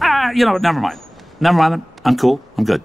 Ah, you know what? Never mind. Never mind. I'm cool. I'm good.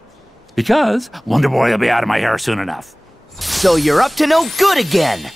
Because Wonder Boy will be out of my hair soon enough. So you're up to no good again.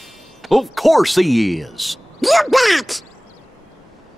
Of course he is. You bet!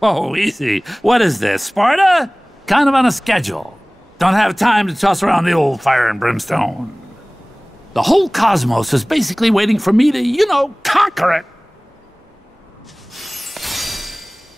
Oh, easy. What is this, Sparta? Kind of on a schedule. Don't have time to toss around the old fire and brimstone. The whole cosmos is basically waiting for me to, you know, conquer it.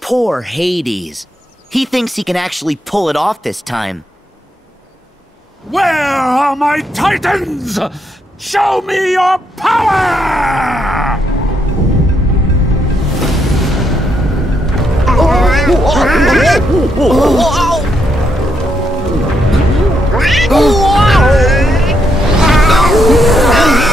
Poor Hades. He thinks he can actually pull it off this time. Where are my titans? Show me your power!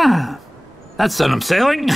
Ah, that's sent him sailing.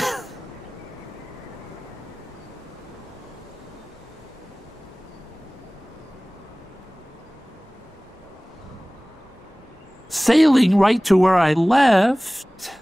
Sailing right to where I left.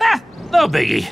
Ah, no biggie.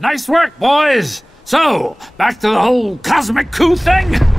Nice work, boys. So, back to the whole cosmic coup thing?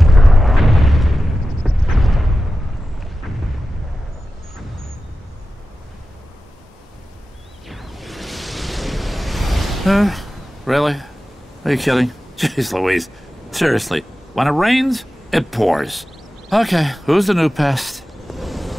You kidding? Jeez Louise. Seriously, when it rains, it pours. Okay, who's the new pest?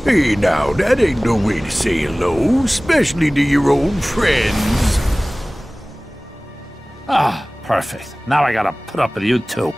Hey now, that ain't no way to say hello, especially to your old friends. Ah, perfect. Now I gotta put up with you too.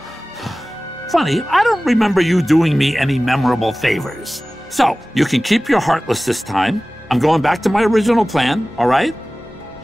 Funny, I don't remember you doing me any memorable favors. So, you can keep your heartless this time. I'm going back to my original plan, alright?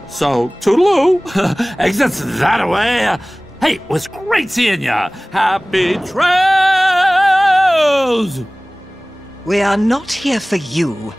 So, toodaloo. Exits that way! Hey, it was great seeing ya. Happy trails! We are not here for you.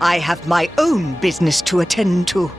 I have my own business to attend to.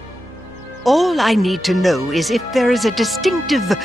All I need to know is if there is a distinctive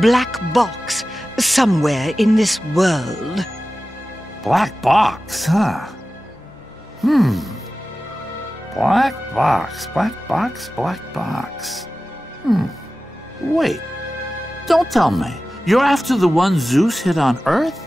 black box somewhere in this world. Black box, huh? Hmm. Black box, black box, black box. Hmm. Wait. Don't tell me. You're after the one Zeus hit on Earth?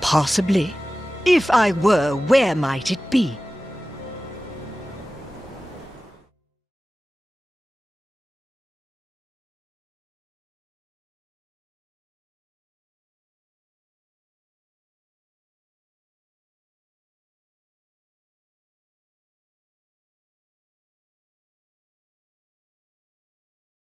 Possibly. If I were, where might it be?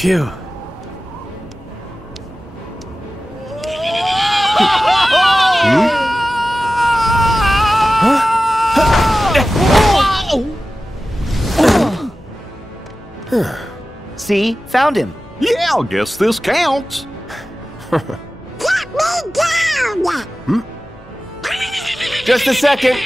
Phew. See? Found him. Yeah, I guess this counts. Put me down! Hmm? Just a second.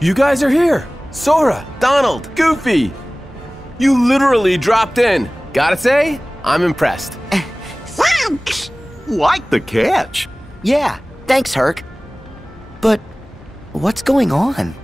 You guys are here. Sora, Donald, Goofy. You literally dropped in. Gotta say, I'm impressed. Thanks! Like the catch. Yeah, thanks, Herc. But what's going on?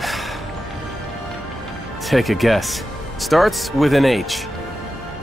Take a guess. Starts with an H.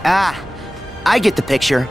Ah, I get the picture.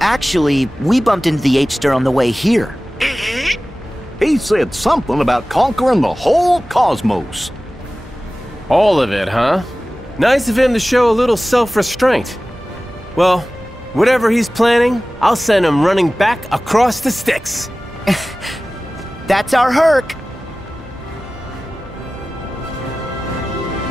Actually, we bumped into the H-Star on the way here. He said something about conquering the whole cosmos. All of it, huh? Nice of him to show a little self restraint. Well, whatever he's planning, I'll send him running back across the Styx. That's our Herc.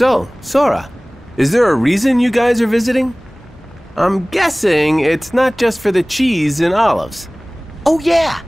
So, Sora, is there a reason you guys are visiting? I'm guessing it's not just for the cheese and olives. Oh, yeah.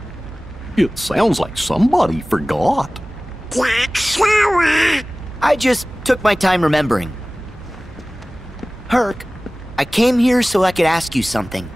It sounds like somebody forgot. Jack Sora. I just took my time remembering. Herc, I came here so I could ask you something.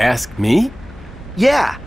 Ask me? Yeah.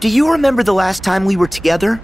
Do you remember the last time we were together?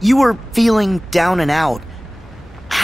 You were feeling down and out.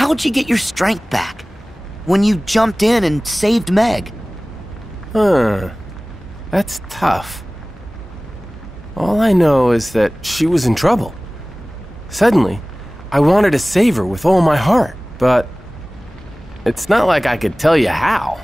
How'd you get your strength back? When you jumped in and saved Meg? Huh. That's tough. All I know is that she was in trouble. Suddenly, I wanted to save her with all my heart, but it's not like I could tell you how.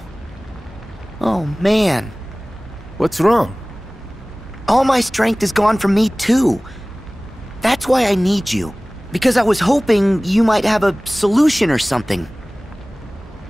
Oh, man. What's wrong? All my strength is gone from me, too. That's why I need you. Because I was hoping you might have a solution or something.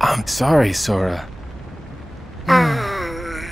I'm sorry, Sora. What? Ah.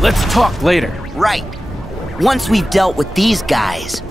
Let's talk later. Right. Once we've dealt with these guys.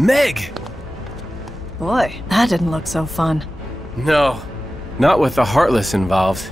Meg! Boy, that didn't look so fun. No, not with the Heartless involved.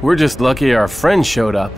We're just lucky our friend showed up.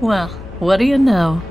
Well, what do you know?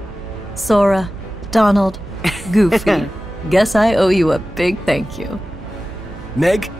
Sora, Donald, Goofy. Guess I owe you a big thank you. Meg,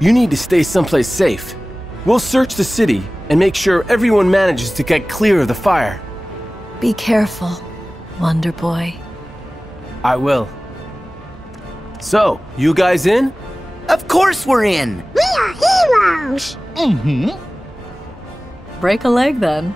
you need to stay someplace safe. We'll search the city and make sure everyone manages to get clear of the fire. Be careful, Wonder Boy. I will. So, you guys in? Of course we're in. We are heroes. Mm-hmm. Break a leg then.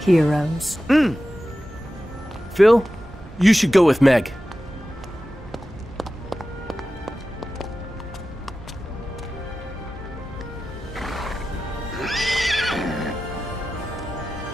Heroes. Phil, you should go with Meg.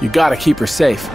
You gotta keep her safe.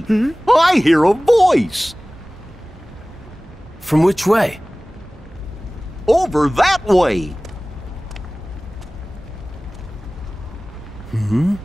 Hey, I hear a voice. From which way? Over that way. Hmm?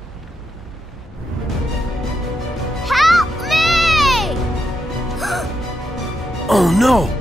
Help me! Oh no!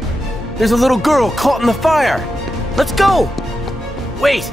There's a little girl caught in the fire! Let's go! Wait!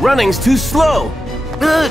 Running's too slow! Uh,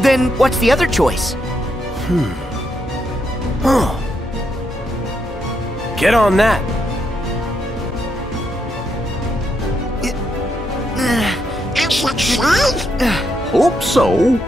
then what's the other choice? Get on that. it safe? Hope so.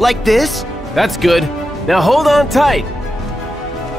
Like this? That's good. Now hold on tight!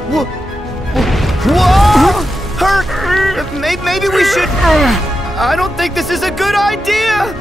Whoa! Hurt! Maybe, maybe we should. I don't think this is a good idea!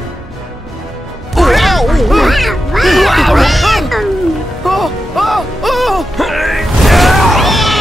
Oh, oh, oh!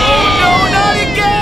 Oh, no, not again!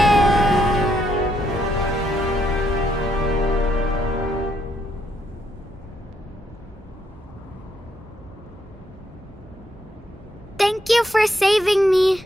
Thank you for saving me.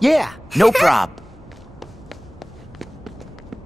Yeah, no prob.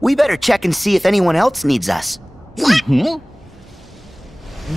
We better check and see if anyone else needs us. Hmm.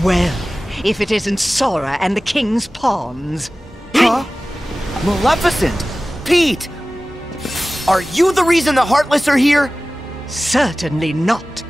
Well, if it isn't Sora and the King's Pawns. Huh? Maleficent! Pete! Are you the reason the Heartless are here? Certainly not.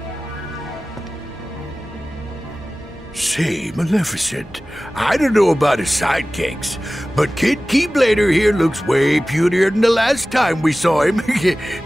Say, Maleficent, I don't know about his sidekicks, but Kid Keyblader here looks way putier than the last time we saw him.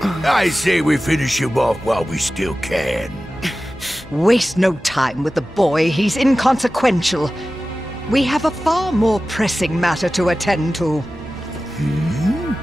I say we finish him off while we still can. Waste no time with the boy, he's inconsequential. We have a far more pressing matter to attend to. Hmm?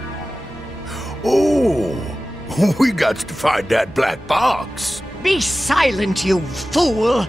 Oh, we got to find that black box. Be silent, you fool!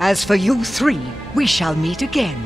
As for you three, we shall meet again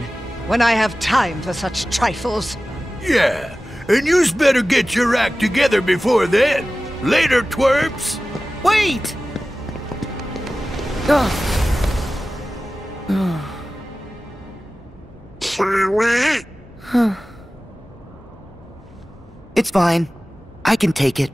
when I have time for such trifles. Yeah, and you's better get your act together before then. Later, twerps. Wait! It's fine. I can take it.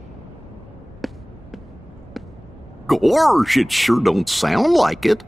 Gorge, it sure don't sound like it.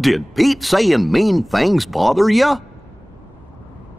Did Pete saying mean things bother ya?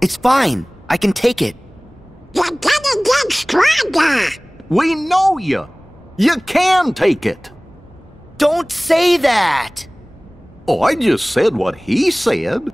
It's fine. I can take it. You're gonna get stronger. We know ya. You can take it. Don't say that! Oh, I just said what he said.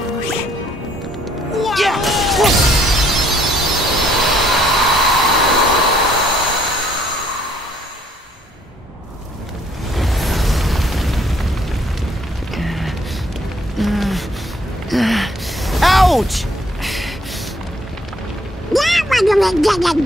gonna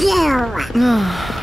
do?